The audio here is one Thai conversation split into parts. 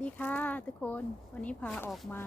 ดีค่ะทุกคนวันนี้พาออกมา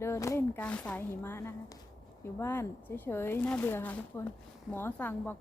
เดินเล่นกลางสายหิมะนะคะ อยู่บ้านเฉยๆน่าเบื่อค่ะทุกคน หมอสั่งบอก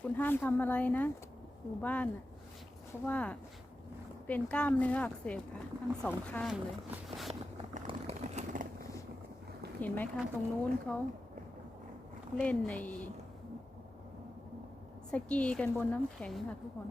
คุณห้ามทำอะไรนะ อยู่บ้านนะเพราะว่าเป็นกล้ามเนื้ออักเสบค่ะ ทั้งสองข้างเลย เห็นไหมคะตรงนู้นเขาเล่นในสกีกันบนน้ำแข็งค่ะทุกคน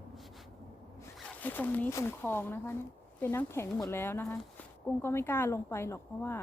ไอ้ตรงนี้ตรงคลองนะคะเนี่ย เป็นน้ำแข็งหมดแล้วนะคะ กุ้งก็ไม่กล้าลงไปหรอกเพราะว่า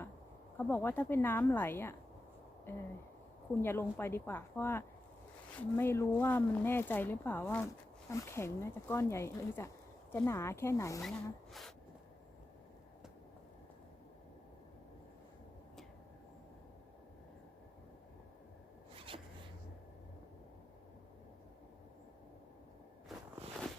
เขาบอกว่าถ้าเป็นน้ำไหลอะเออคุณอย่าลงไปดีกว่า เพราะว่าไม่รู้ว่ามันแน่ใจหรือเปล่าว่าน้ำแข็งน่าจะก้อนใหญ่หรือจะจะหนาแค่ไหนนะคะ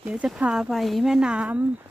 เดี๋ยวจะพาไปแม่น้ำ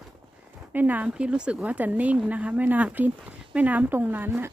ม่น้ำที่รู้สึกว่าจะนิ่งนะคะ แม่น้ำที่แม่น้ำตรงนั้นน่ะ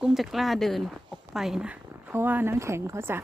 กุ้งจะกล้าเดินออกไปนะ เพราะว่าน้ำแข็งเขาจะ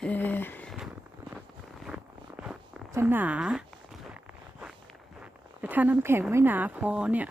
เออจะหนา แต่ถ้าน้ำแข็งไม่หนาพอเนี่ย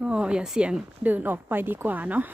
ก็อย่าเสี่ยงเดินออกไปดีกว่าเนาะ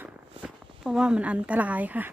เพราะว่ามันอันตรายค่ะ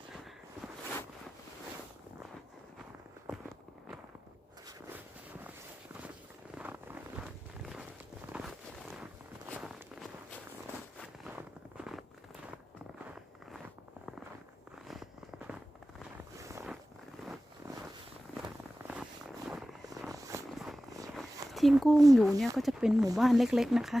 ที่กุ้งอยู่เนี่ยก็จะเป็นหมู่บ้านเล็ก ๆนะคะ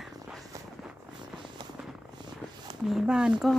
มีบ้านก็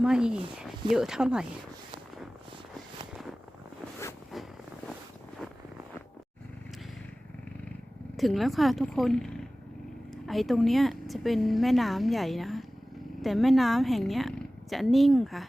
ไม่เยอะเท่าไหร่ ถึงแล้วค่ะทุกคน ไอ้ตรงเนี้ยจะเป็นแม่น้ำใหญ่นะคะ แต่แม่น้ำแห่งเนี้ยจะนิ่งค่ะ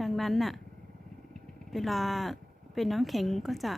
ดังนั้นน่ะ เวลาเป็นน้ำแข็งก็จะ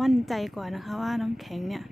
มั่นใจกว่านะคะว่าน้ำแข็งเนี่ย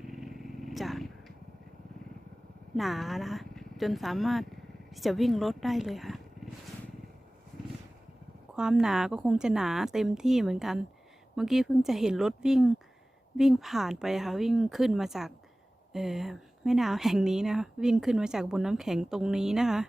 จะหนานะคะ จนสามารถที่จะวิ่งรถได้เลยค่ะ ความหนาก็คงจะหนาเต็มที่เหมือนกัน เมื่อกี้เพิ่งจะเห็นรถวิ่งวิ่งผ่านไปค่ะ วิ่งขึ้นมาจากเออแม่น้ำแห่งนี้นะคะวิ่งขึ้นมาจากบนน้ำแข็งตรงนี้นะคะ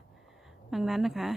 ดังนั้นนะคะ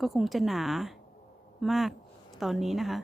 ก็คงจะหนามากตอนนี้นะคะ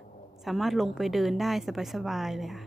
สามารถลงไปเดินได้สบายๆเลยค่ะ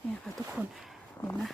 เนี่ยค่ะทุกคนเดี๋ยวนะ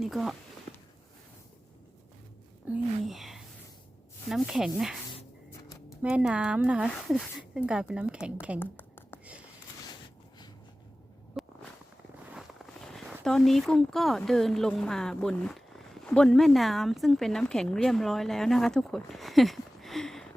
นี่ก็นี่น้ำแข็งนะแม่น้ำนะคะ ซึ่งกลายเป็นน้ำแข็งแข็ง ตอนนี้กุ้งก็เดินลงมาบนบนแม่น้ำซึ่งเป็นน้ำแข็งเรียบร้อยแล้วนะคะ ทุกคน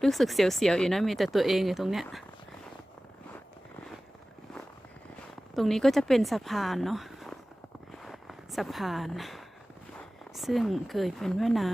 รู้สึกเสียวๆอยู่นะมีแต่ตัวเองอยู่ตรงเนี้ย ตรงนี้ก็จะเป็นสะพานเนาะสะพาน ซึ่งเคยเป็นแม่น้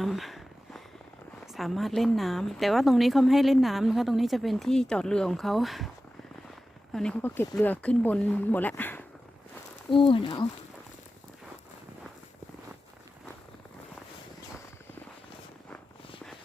ำสามารถเล่นน้ำแต่ว่าตรงนี้เขาไม่ให้เล่นน้ำนะคะตรงนี้จะเป็นที่จอดเรือของเขาตอนนี้เขาก็เก็บเรือขึ้นบนหมดแล้วอู้หนาว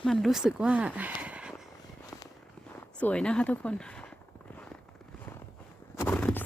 มันรู้สึกว่า สวยนะคะทุกคน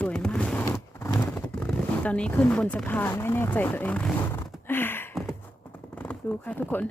สวยมาก ตอนนี้ขึ้นบนสะพานไม่แน่ใจตัวเอง ดูค่ะทุกคน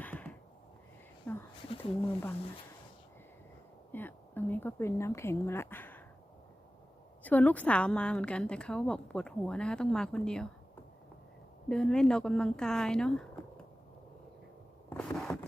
เนาะถุงมือบังนะเนี่ยตรงนี้ก็เป็นน้ำแข็งมาละชวนลูกสาวมาเหมือนกัน แต่เขาบอกปวดหัวนะคะ ต้องมาคนเดียว เดินเล่นออกกำลังกายเนาะ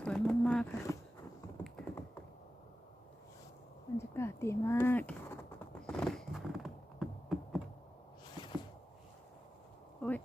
สวยมาก ๆ ค่ะ บรรยากาศดีมาก โอ้ย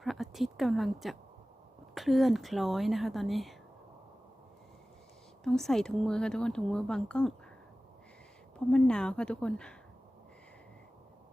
พระอาทิตย์กำลังจะเคลื่อนคล้อยนะคะตอนนี้ ต้องใส่ถุงมือค่ะทุกคนถุงมือบังกล้อง เพราะมันหนาวค่ะทุกคน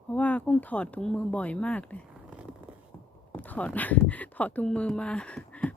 ราะว่ากุ้งถอดถุงมือบ่อยมากเลยถอดถอดถุงมือมา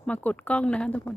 มากดกล้องนะคะทุกคน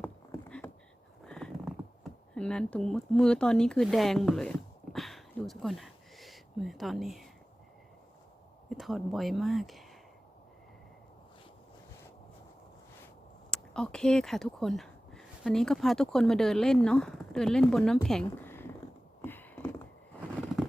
ดังนั้นถุงมือตอนนี้คือแดงหมดเลย ดูทุกคนมือตอนนี้ถอดบ่อยมาก โอเคค่ะทุกคน วันนี้ก็พาทุกคนมาเดินเล่นเนาะเดินเล่นบนน้ำแข็ง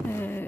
เออ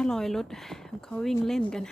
เห็นไหมคะรอยรถเขาวิ่งเล่นกัน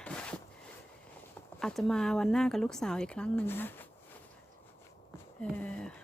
อาจจะมาวันหน้ากับลูกสาวอีกครั้งหนึ่งนะ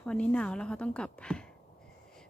วันนี้หนาวแล้วเขาต้องกลับ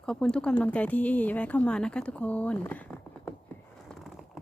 ขอบคุณทุกกำลังใจที่แวะเข้ามานะคะทุกคน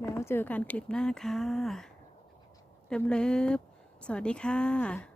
แล้วเจอกันคลิปหน้าค่ะเลิฟๆสวัสดีค่ะ